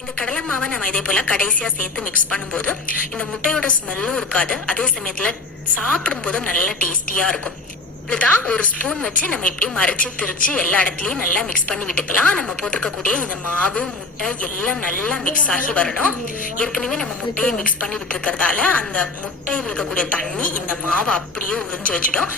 இந்த கடலை மாவை நம்ம இதே போல கடைசியா சேர்த்து மிக்ஸ் பண்ணும்போது இந்த முட்டையோட ஸ்மெல்லும் இருக்காது. அதே சமயத்துல சாப்பிடும் போது நல்ல டேஸ்டியா இருக்கும். இதுதான் ஒரு ஸ்பூன் வச்சு நம்ம இப்படி மறைச்சு திரிச்சு எல்லா இடத்துலயும் நல்லா மிக்ஸ் பண்ணி விட்டுக்கலாம். நம்ம போட்டிருக்கக்கூடிய இந்த மாவு முட்டை எல்லாம் நல்லா மிக்ஸ் ஆகி வரணும். ஏற்கனவே நம்ம முட்டையை மிக்ஸ் பண்ணி விட்டுருக்கறதால அந்த முட்டையில் இருக்கக்கூடிய தண்ணி இந்த மாவை அப்படியே உறிஞ்சு வச்சிடும்.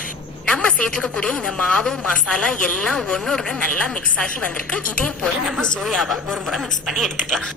நம்ம சேர்த்துக்கக்கூடிய இந்த மாவு மசாலா எல்லாம் ஒன்னொன்னு நல்லா மிக்ஸ் ஆகி வந்திருக்கு. இதே போல நம்ம சோயாவை ஒரு முறை மிக்ஸ் பண்ணி எடுத்துக்கலாம்.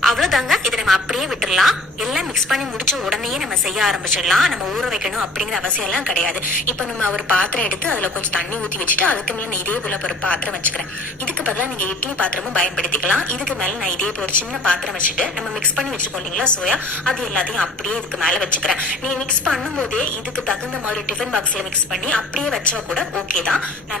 அவ்வளவுதாங்க. இதை நம்ம அப்படியே விட்டுறலாம். எல்லாம் மிக்ஸ் பண்ணி முடிச்ச உடனே நம்ம செய்ய ஆரம்பிச்சிடலாம். நம்ம ஊற வைக்கணும் அப்படிங்கிற அவசியம் எல்லாம் கிடையாது. இப்ப நம்ம ஒரு பாத்திரம் எடுத்து அதுல கொஞ்சம் தண்ணி ஊத்தி வச்சுட்டு அதுக்கு மேல நான் இதே போல ஒரு பாத்திரம் வச்சுக்கிறேன். இதுக்கு பதிலா நீங்க இட்லி பாத்திரமும் பயன்படுத்திக்கலாம். இதுக்கு மேல நான் இதே போல ஒரு சின்ன பாத்திரம் வச்சுட்டு நம்ம மிக்ஸ் பண்ணி வச்சுக்கோம் இல்லைங்களா சோயா? அது எல்லாத்தையும் அப்படியே இதுக்கு மேல வச்சுக்கிறேன். நீங்க மிக்ஸ் பண்ணும்போதே இதுக்கு தகுந்த மாதிரி டிஃபன் பாக்ஸ்ல மிக்ஸ் பண்ணி அப்படியே வச்சா கூட ஓகே தான். நான்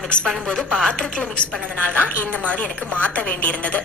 மிக்ஸ் பண்ணும்போது பாத்திரத்துல மிக்ஸ் பண்ணதுனால தான் இந்த மாதிரி எனக்கு மாத்த வேண்டி இருந்தது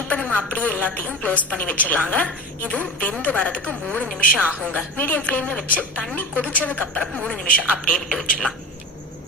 இப்ப நம்ம அப்படியே எல்லாத்தையும் க்ளோஸ் பண்ணி வச்சிடலாங்க. இது வெந்து வரதுக்கு மூணு நிமிஷம் ஆகுங்க. மீடியம் ஃப்ளேம்ல வச்சு தண்ணி கொதிச்சதுக்கு அப்புறம் மூணு நிமிஷம் அப்படியே விட்டு வச்சிடலாம்.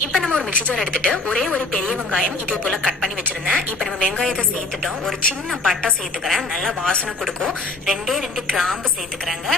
இப்ப நம்ம ஒரு மிக்சி ஜார் எடுத்துட்டு ஒரே ஒரு பெரிய வெங்காயம் இதே போல கட் பண்ணி வச்சிருந்தேன். இப்ப நம்ம வெங்காயத்தை சேர்த்துட்டோம். ஒரு சின்ன பட்டை சேர்த்துக்கிறேன். நல்லா வாசனை கொடுக்கும். ரெண்டே ரெண்டு கிராம்பு சேர்த்துக்கிறேங்க.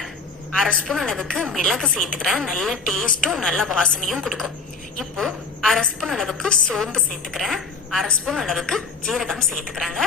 அரை ஸ்பூன் அளவுக்கு மிளகு சேர்த்துக்கிறேன். நல்ல டேஸ்டும் நல்ல வாசனையும் கொடுக்கும். இப்போ அரை ஸ்பூன் அளவுக்கு சோம்பு சேர்த்துக்கிறேன். அரை ஸ்பூன் அளவுக்கு ஜீரகம் சேர்த்துக்கிறாங்க.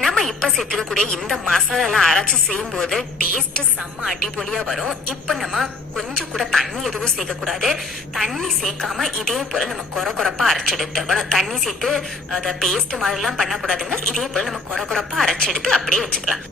நம்ம இப்ப சேர்த்துக்கக்கூடிய இந்த மசாலாலாம் அரைச்சு செய்யும் போது டேஸ்ட் செம்ம அடிபொலியா வரும். இப்ப நம்ம கொஞ்சம் கூட தண்ணி எதுவும் சேர்க்க கூடாது தண்ணி சேர்க்காம இதே போல நம்ம குறை குறைப்பா அரைச்செடுத்துக்கணும் தண்ணி சேர்த்து அத பேஸ்ட் மாதிரி எல்லாம் பண்ணக்கூடாதுங்க. இதே போல நம்ம குறை குறைப்பா அரைச்செடுத்து அப்படியே வச்சுக்கலாம்.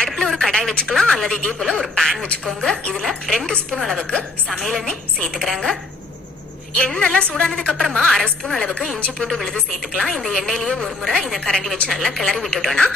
அடுப்புல ஒரு கடாய் வச்சுக்கலாம். அல்லது இதே போல ஒரு பேன் வச்சுக்கோங்க. இதுல ரெண்டு ஸ்பூன் அளவுக்கு சமையல் எண்ணெய் சேர்த்துக்கிறாங்க. எண்ணெய் நல்லா சூடானதுக்கு அப்புறமா அரை ஸ்பூன் அளவுக்கு இஞ்சி பூண்டு விழுது சேர்த்துக்கலாம். இந்த எண்ணெயிலேயே ஒரு முறை இந்த கரண்டி வச்சு நல்லா கிளறி விட்டுட்டோம்னா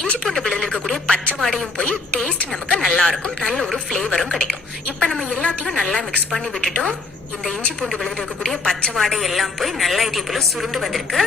இஞ்சி பூண்டு விழுதுல இருக்கக்கூடிய பச்சை வாடையும் போய் டேஸ்ட் நமக்கு நல்லா இருக்கும். நல்ல ஒரு ஃப்ளேவரும் கிடைக்கும். இப்ப நம்ம எல்லாத்தையும் நல்லா மிக்ஸ் பண்ணி விட்டுட்டோம். இந்த இஞ்சி பூண்டு விழுதுல இருக்கக்கூடிய பச்சை வாடை எல்லாம் போய் நல்லா இதே போல சுருண்டு வந்திருக்கு.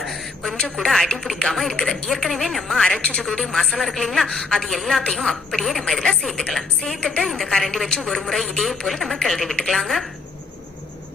கொஞ்சம் கூட அடி பிடிக்காம இருக்குது. ஏற்கனவே நம்ம அரைச்சு வச்சுக்கக்கூடிய மசாலா இருக்கு இல்லைங்களா? அது எல்லாத்தையும் அப்படியே நம்ம இதுல சேர்த்துக்கலாம். சேர்த்துட்டு இந்த கரண்டி வச்சு ஒரு முறை இதே போல நம்ம கிளறி விட்டுக்கலாங்க.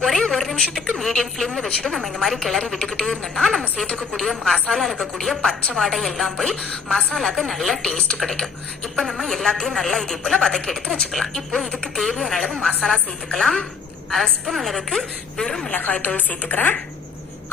ஒரே ஒரு நிமிஷத்துக்கு மீடியம் ஃப்ளேம்ல வச்சுட்டு நம்ம இந்த மாதிரி கிளறி விட்டுக்கிட்டே இருந்தோம்னா நம்ம சேர்த்துக்கக்கூடிய மசாலா இருக்கக்கூடிய பச்சை வாடை எல்லாம் போய் மசாலாக்கு நல்ல டேஸ்ட் கிடைக்கும். இப்போ நம்ம எல்லாத்தையும் நல்லா இதே போல வதக்கி எடுத்து வச்சுக்கலாம். இப்போ இதுக்கு தேவையான அளவு மசாலா சேர்த்துக்கலாம். அரை ஸ்பூன் அளவுக்கு வெறும் மிளகாய் தூள் சேர்த்துக்கிறேன்.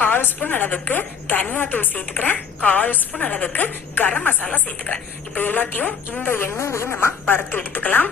கால் ஸ்பூன் அளவுக்கு தனியா தூள் சேர்த்துக்கிறேன். கால் ஸ்பூன் அளவுக்கு கரம் மசாலா சேர்த்துக்கிறேன். இப்போ எல்லாத்தையும் இந்த எண்ணெயிலையும் நம்ம வறுத்து எடுத்துக்கலாம்.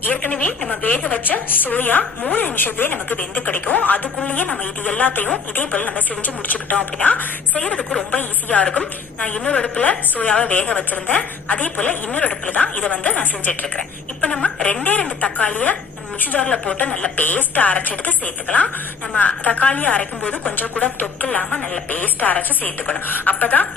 ஏற்கனவே நம்ம வேக வச்ச சோயா மூணு நிமிஷத்துலயே நமக்கு வெந்து கிடைக்கும். அதுக்குள்ளேயே நம்ம இது எல்லாத்தையும் இதே போல நம்ம செஞ்சு முடிச்சுக்கிட்டோம் அப்படின்னா செய்யறதுக்கு ரொம்ப ஈஸியா இருக்கும். நான் இன்னொரு அடுப்புல சோயாவை வேக வச்சிருந்தேன். அதே போல இன்னொரு அடுப்புல தான் இதை வந்து நான் செஞ்சுட்டு இருக்கிறேன். இப்ப நம்ம ரெண்டே ரெண்டு தக்காளிய மிக்சி ஜார்ல போட்டு நல்ல பேஸ்ட் அரைச்செடுத்து சேர்த்துக்கலாம். நம்ம தக்காளியை அரைக்கும் போது கொஞ்சம் கூட தொக்கு இல்லாம நல்ல பேஸ்ட் அரைச்சு சேர்த்துக்கணும். அப்பதான்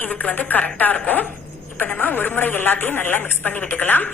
இதுக்கு வந்து கரெக்டா இருக்கும். இப்ப நம்ம ஒரு முறை எல்லாத்தையும் நல்லா மிக்ஸ் பண்ணி விட்டுக்கலாம்.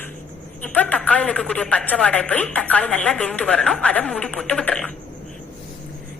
இப்போ தக்காளியில் இருக்கக்கூடிய பச்சை வாடை போய் தக்காளி நல்லா வெந்து வரணும். அதை மூடி போட்டு விட்டுறலாம்.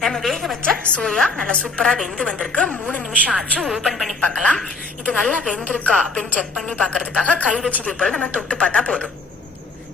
நம்ம வேக வச்ச சோயா நல்லா சூப்பரா வெந்து வந்திருக்கு. மூணு நிமிஷம் ஆச்சு. ஓபன் பண்ணி பார்க்கலாம். இது நல்லா வெந்திருக்கா அப்படின்னு செக் பண்ணி பாக்குறதுக்காக கை வச்சு இதே போல நம்ம தொட்டு பார்த்தா போதும்.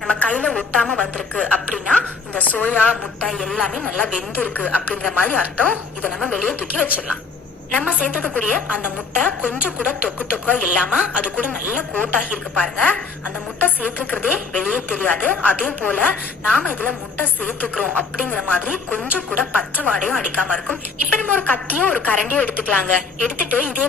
நம்ம கையில ஒட்டாம வந்திருக்கு அப்படின்னா இந்த சோயா முட்டை எல்லாமே நல்லா வெந்திருக்கு அப்படிங்கிற மாதிரி அர்த்தம். இதை நம்ம வெளியே தூக்கி வச்சிடலாம். நம்ம சேர்த்ததுக்குரிய அந்த முட்டை கொஞ்சம் கூட தொக்கு தொக்கா இல்லாம அது கூட நல்ல கோட்டாகி இருக்கு பாருங்க. அந்த முட்டை சேர்த்துக்கிறதே வெளியே தெரியாது. அதே போல நாம இதுல முட்டை சேர்த்துக்கிறோம் அப்படிங்கிற மாதிரி கொஞ்சம் கூட பச்சை வாடையும் அடிக்காம இருக்கும். இப்ப நம்ம ஒரு கத்தியும் ஒரு கரண்டியும் எடுத்துக்கலாங்க. எடுத்துட்டு இதே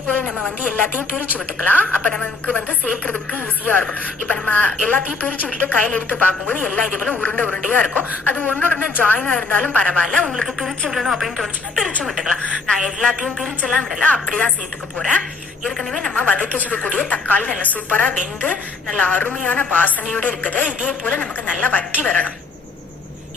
போல நம்ம வந்து எல்லாத்தையும் பிரிச்சு விட்டுக்கலாம். அப்ப நமக்கு வந்து சேர்க்கறதுக்கு ஈஸியா இருக்கும். இப்ப நம்ம எல்லாத்தையும் பிரிச்சு விட்டுட்டு கையில எடுத்து பார்க்கும்போது எல்லாம் இதே போல உருண்டை உருண்டையா இருக்கும். அது ஒன்னொடனே ஜாயினா இருந்தாலும் பரவாயில்ல. உங்களுக்கு பிரிச்சு விடணும் அப்படின்னு தோணுச்சுன்னா பிரிச்சு விட்டுக்கலாம். நான் எல்லாத்தையும் பிரிச்சு எல்லாம் விடல அப்படிதான் சேர்த்துக்க போறேன். ஏற்கனவே நம்ம வதக்கி வச்சுக்கக்கூடிய தக்காளி நல்லா சூப்பரா வெந்து நல்ல அருமையான வாசனையோட இருக்குது. இதே போல நமக்கு நல்லா வற்றி வரணும்.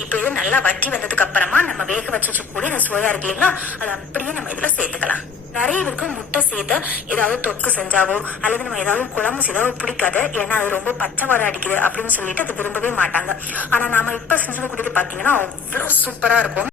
இப்ப இது நல்லா வட்டி வந்ததுக்கு அப்புறமா நம்ம வேக வச்சு வச்சுக்கூடிய இந்த சோயா இருக்கு இல்லைங்களா? அது அப்படியே நம்ம இதுல சேர்த்துக்கலாம். நிறைய பேருக்கு முட்டை சேர்த்து ஏதாவது தொக்கு செஞ்சாவோ அல்லது நம்ம ஏதாவது குழம்பு செய்தாவோ பிடிக்காது. ஏன்னா அது ரொம்ப பச்சை வாடை அடிக்குது அப்படின்னு சொல்லிட்டு அது விரும்பவே மாட்டாங்க. ஆனா நாம இப்ப செஞ்சுக்கூடியது பாத்தீங்கன்னா அவ்வளவு சூப்பரா இருக்கும்.